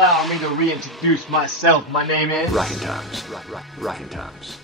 allow me to reintroduce myself. My name is Rockin' Times. Rock, rock, Rockin' Times.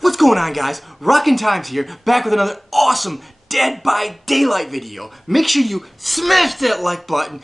What's going on guys? Rockin' Times here, back with another awesome Dead by Daylight video. Make sure you smash that like button,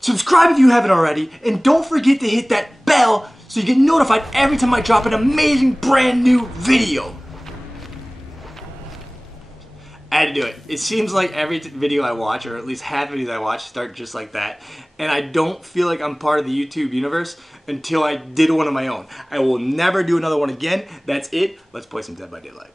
subscribe if you haven't already, and don't forget to hit that bell so you get notified every time I drop an amazing brand new video. Had to do it. It seems like every video I watch, or at least half videos I watch, start just like that. And I don't feel like I'm part of the YouTube universe until I did one of my own. I will never do another one again. That's it. Let's play some Dead by Daylight.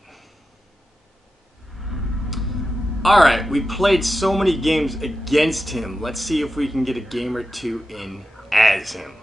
Alright, we played so many games against him. Let's see if we can get a game or two in as him.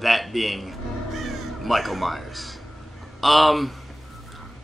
That being Michael Myers. Um,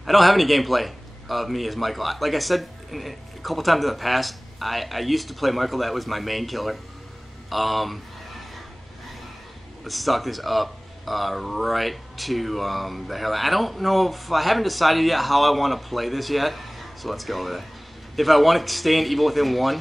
I don't have any gameplay of me as Michael. Like I said a couple times in the past, I, I used to play Michael. That was my main killer. Um, let's stock this up uh, right to um, the hairline. I don't know if I haven't decided yet how I want to play this yet. So let's go over there. If I want to stay in Evil Within 1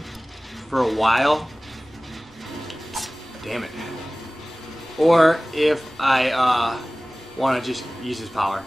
for a while, damn it. Or if I uh, want to just use his power.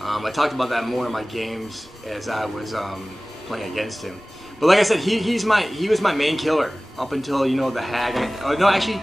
Um, I talked about that more in my games as I was um, playing against him. But like I said, he, he's my he was my main killer up until you know the hag. Oh no, actually,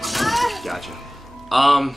gotcha. Um,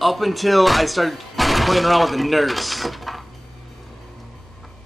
up until I started playing around with the nurse,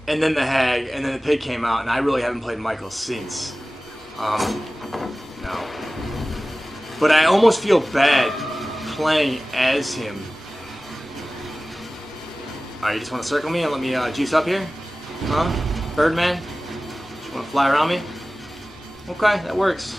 and then the hag, and then the pig came out, and I really haven't played Michael since. Um, no. But I almost feel bad playing as him Alright, you just want to circle me and let me uh, juice up here? Huh? Birdman? Want to fly around me? Okay, that works.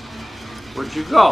Where'd you go?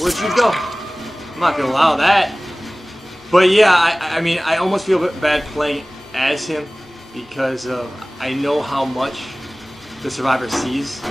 Where'd you go? I'm not gonna allow that. But yeah, I, I mean, I almost feel bad playing as him because of I know how much the survivor sees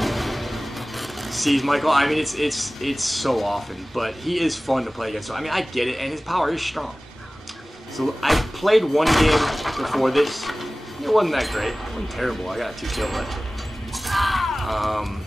sees Michael. I mean, it's it's it's so often, but he is fun to play against. So I mean, I get it, and his power is strong. So I played one game before this. It wasn't that great. It wasn't terrible. I got two kills left. Um,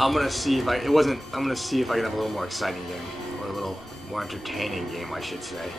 I'm gonna see if I. It wasn't. I'm gonna see if I can have a little more exciting game or a little more entertaining game, I should say.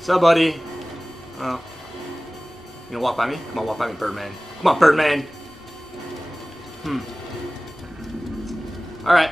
So, buddy. Oh. You gonna walk by me? Come on, walk by me, Birdman. Come on, Birdman. Hmm. All right.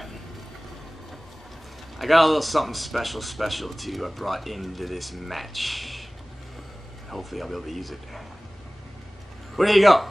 I got a little something special, special to I brought into this match. Hopefully, I'll be able to use it. Where do you go?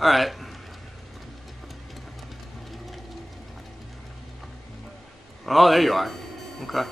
All right. Oh, there you are. Okay.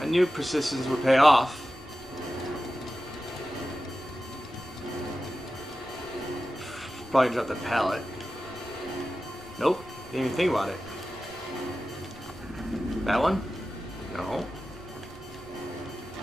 I knew persistence would pay off. Probably drop the pallet. Nope. Didn't even think about it. That one?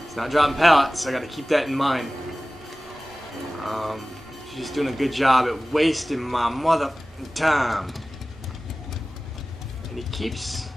It's not dropping pallets. I got to keep that in mind. Um, she's doing a good job at wasting my mother time. And he keeps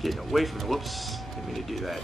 getting away from me. Whoops. Didn't mean to do that.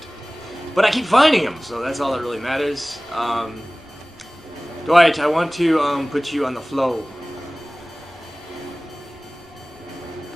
But I keep finding him, so that's all that really matters. Um, Dwight, I want to um, put you on the flow.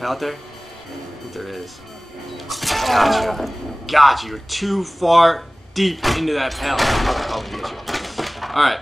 Out there? I think there is. Gotcha. Gotcha. You're too far deep into that pallet. Alright.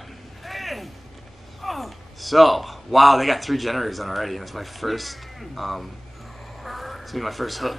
So, wow, they got three generators on already, and that's my first, um, it's gonna be my first hook.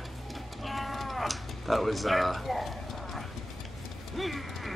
That was, uh,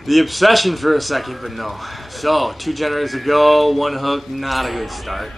the obsession for a second, but no. So, two generators to go, one hook, not a good start.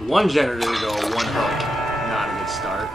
One generator to go, one hook not a good start.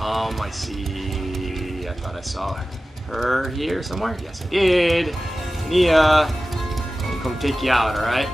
Um, I see. I thought I saw her here somewhere. Yes, I did. Nea, I'm gonna come take you out. All right.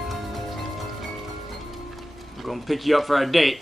I'm gonna pick you up for our date,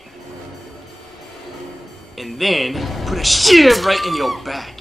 and then put a shiv right in your back.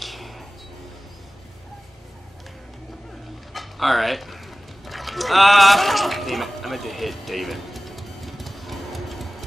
All right. Ah, damn it! I meant to hit David.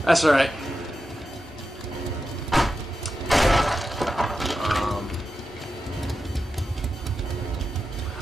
That's all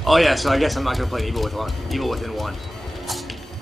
Oh yeah, so I guess I'm not gonna play Evil with one. Evil within one.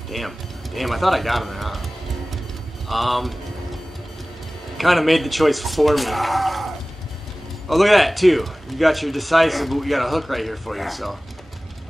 Damn, damn! I thought I got him there, huh? Um, kind of made the choice for me. Oh, look at that too. You got your decisive, but we got a hook right here for you. So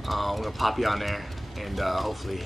uh, I'm gonna pop you on there, and uh, hopefully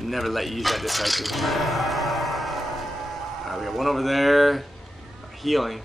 never let you use that decisive. Alright, we got one over there, healing.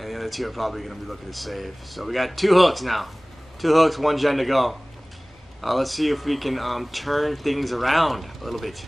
And the other two are probably going to be looking to save. So we got two hooks now. Two hooks, one gen to go. Uh, let's see if we can um, turn things around a little bit.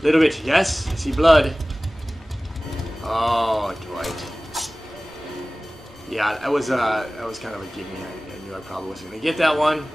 A little bit. Yes, I see blood. Oh, Dwight. Yeah, that was uh, that was kind of a gimme. I, I knew I probably wasn't going to get that one.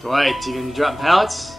Dwight, you gonna drop pallets?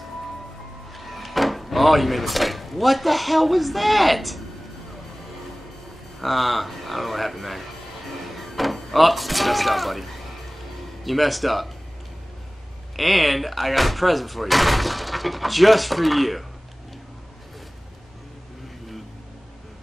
Oh, you made a mistake. What the hell was that? Uh, I don't know what happened there. Oh, you messed up, buddy. You messed up. And I got a present for you. Just for you.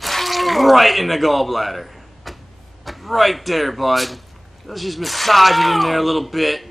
Right in the gallbladder. Right there, bud. Let's just massage it in there a little bit.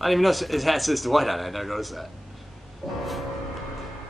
I didn't even know his hat says Dwight on it. I never noticed that.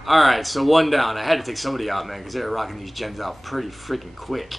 Alright, so one down. I had to take somebody out, man, because they were rocking these gens out pretty freaking quick.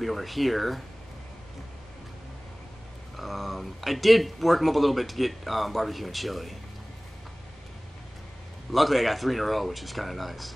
Nobody over here. Um, I did work them up a little bit to get um, barbecue and chili. Luckily, I got three in a row, which is kind of nice.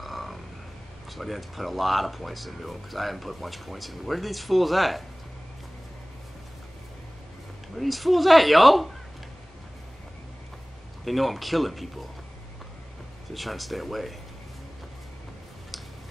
Um, so I didn't have to put a lot of points into them, because I haven't put much points in. Where are these fools at? Where are these fools at, yo? They know I'm killing people. They're trying to stay away.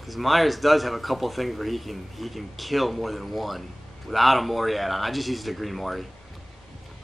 Because Myers does have a couple things where he can he can kill more than one without a Mori add-on. I just used the green Mori.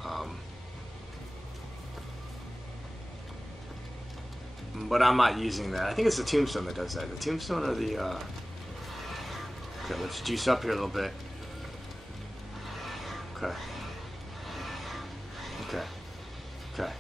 Um, but I'm not using that. I think it's the Tombstone that does that. The Tombstone or the... Uh... Okay, let's juice up here a little bit. Okay. Okay. Okay.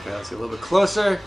Okay, let's get a little bit closer.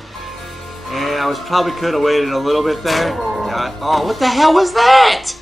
And I was probably could have waited a little bit there. Oh, what the hell was that?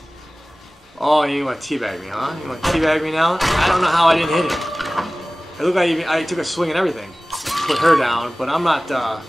Oh, you want to teabag me, huh? You want to teabag me now? I don't know how I didn't hit it. It looked like even, I took a swing and everything. Put her down, but I'm not, uh,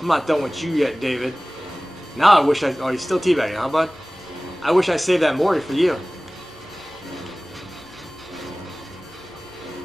I'm not done with you yet, David. Now I wish I, oh, he's still teabagging, huh, bud? I wish I saved that Mori for you.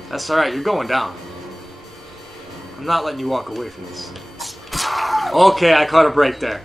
That's alright, you're going down. I'm not letting you walk away from this. Okay, I caught a break there.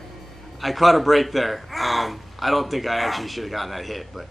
I caught a break there. Um, I don't think I actually should have gotten that hit, but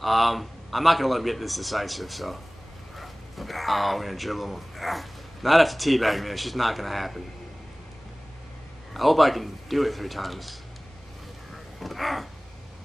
um, I'm not going to let him get this decisive, so oh, I'm going to dribble him. Not after teabag me, it's just not going to happen. I hope I can do it three times.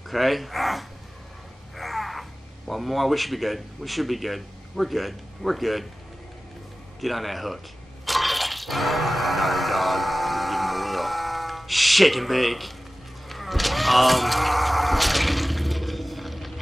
Okay. One more. We should be good. We should be good. We're good. We're good. Get on that hook. Shake and bake. Um,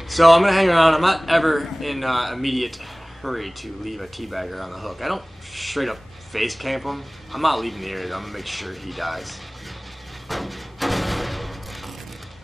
so I'm gonna hang around. I'm not ever in uh, immediate hurry to leave a teabagger on the hook. I don't straight up face camp him. I'm not leaving the area. I'm gonna make sure he dies.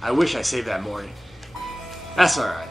I wish I saved that Mori. That's alright.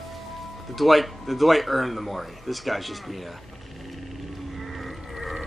The Dwight the Dwight earned the Mori. This guy's just being a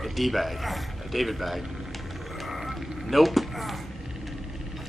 a D-bag. A David bag. Nope.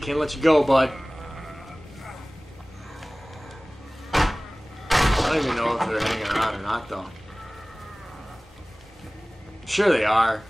Can't let you go, bud. I don't even know if they're hanging around or not, though. Sure they are.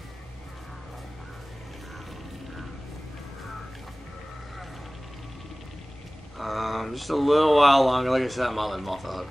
Um, just a little while longer. Like I said, I'm letting them off the hook.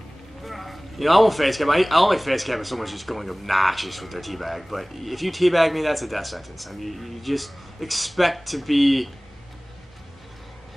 You know, I won't face camp. I, I only face camp if someone's just going obnoxious with their teabag. But if you teabag me, that's a death sentence. I mean, you, you just expect to be,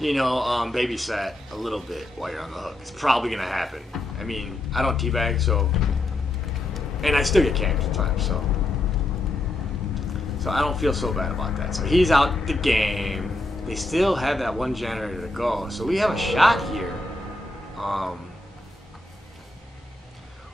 you know, um, babysat a little bit while you're on the hook. It's probably to happen. I mean, I don't teabag, so... And I still get camped sometimes, so... So I don't feel so bad about that. So he's out the game. They still have that one generator to go. So we have a shot here. Um,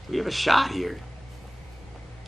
we have a shot here.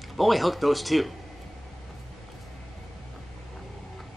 I've only hooked those two.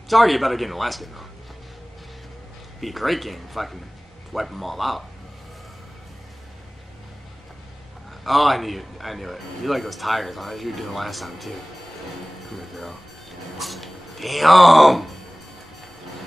It's already better last game, though be a great game if I can wipe them all out. Oh, I knew it. I knew it. You like those tires, huh? You were doing last time, too. Come here, girl. Damn!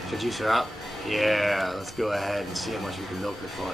Should you shut up? Yeah, let's go ahead and see how much we can milk her for.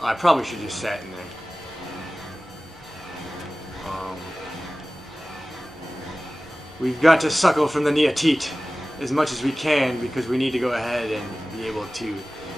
Oh, I probably should just sat in there. Um, we've got to suckle from the neotete as much as we can because we need to go ahead and be able to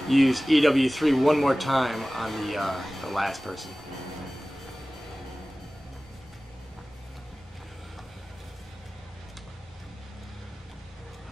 use EW3 one more time on the, uh, the last person.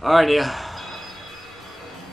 Alright, Nea.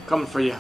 Coming for you.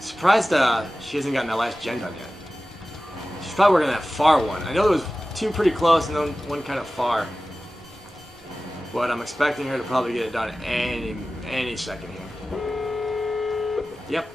Surprised uh, she hasn't gotten that last gen done yet. She's probably working on that far one. I know there was two pretty close and then one kind of far. But I'm expecting her to probably get it done any any second here. Yep.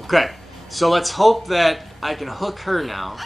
Okay. So let's hope that I can hook her now.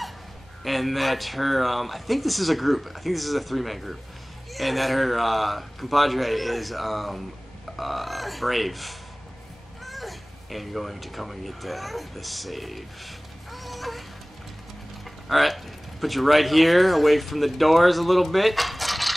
And that her, um, I think this is a group. I think this is a three-man group. And that her uh, compadre is um, uh, brave. And going to come and get the, the save. Alright. Put you right here, away from the doors a little bit.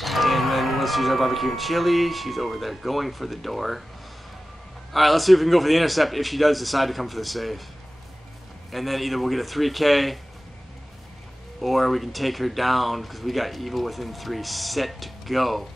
And then let's use our barbecue and chili. She's over there going for the door. Alright, let's see if we can go for the intercept if she does decide to come for the save. And then either we'll get a 3K or we can take her down because we got evil within three set to go.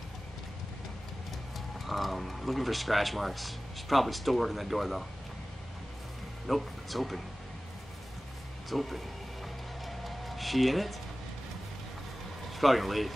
Um, looking for scratch marks. She's probably still working that door though. Nope, it's open. It's open. She in it? She's probably gonna leave.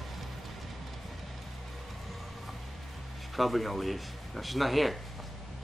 Probably gonna leave. No, she's not here.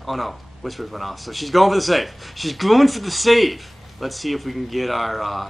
Oh no, whispers went off. So she's going for the save. She's going for the save. Let's see if we can get our uh,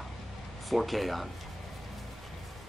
4K on.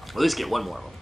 At least get one more of them.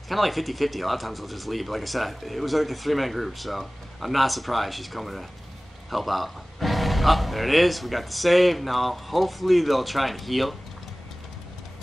It's kind of like 50-50. A lot of times we'll just leave. Like I said, it was like a three-man group, so I'm not surprised she's coming to help out. Oh, there it is. We got the save. Now, hopefully they'll try and heal.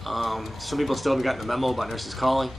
Um, some people still haven't gotten the memo about Nurse's Calling.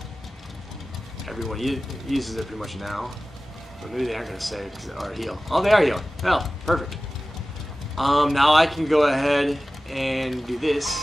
Everyone uses it pretty much now. But maybe they aren't going to save or heal. Oh, they are healing. Hell, perfect. Um, now I can go ahead and do this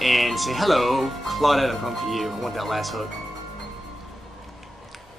and say, hello, Claudette, I'm coming for you. I want that last hook.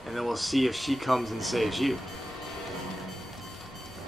And then we'll see if she comes and saves you.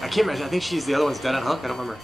I can't remember. I think she's the other one's dead on hook. I don't remember.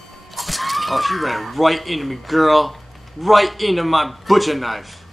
Oh, she ran right into me, girl. Right into my butcher knife.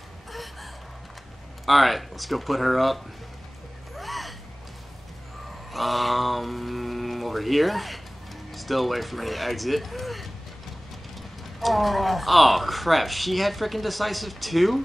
Alright, let's go put her up. Um, over here. Still away from any exit. Oh, crap. She had freaking decisive too?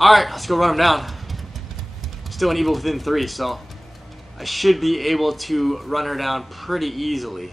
Alright, let's go run him down. Still an evil within three, so I should be able to run her down pretty easily.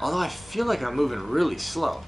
Although I feel like I'm moving really slow.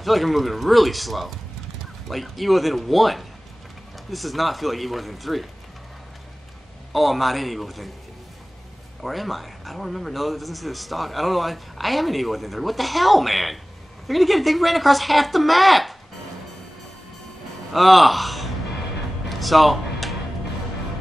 I feel like I'm moving really slow. Like, evil within one. This does not feel like evil within three. Oh, I'm not in evil within or am I? I don't remember. No, it doesn't say the stock. I don't know. I, I am an evil within three. What the hell, man? They're gonna get. It they ran across half the map. Ah. So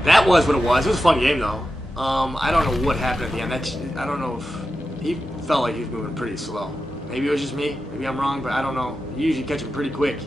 that was what it was. It was a fun game though. Um, I don't know what happened at the end. That I don't know if he felt like he was moving pretty slow. Maybe it was just me. Maybe I'm wrong, but I don't know. You usually catch them pretty quick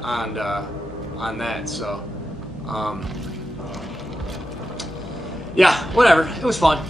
on uh, on that. So, um, yeah, whatever. It was fun.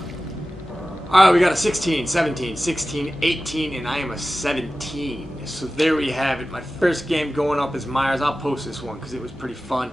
Alright, we got a 16, 17, 16, 18, and I am a 17. So there we have it. My first game going up is Myers. I'll post this one because it was pretty fun.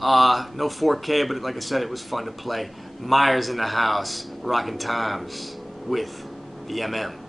Uh, no 4K, but like I said, it was fun to play. Myers in the house, Rockin' Times with the MM.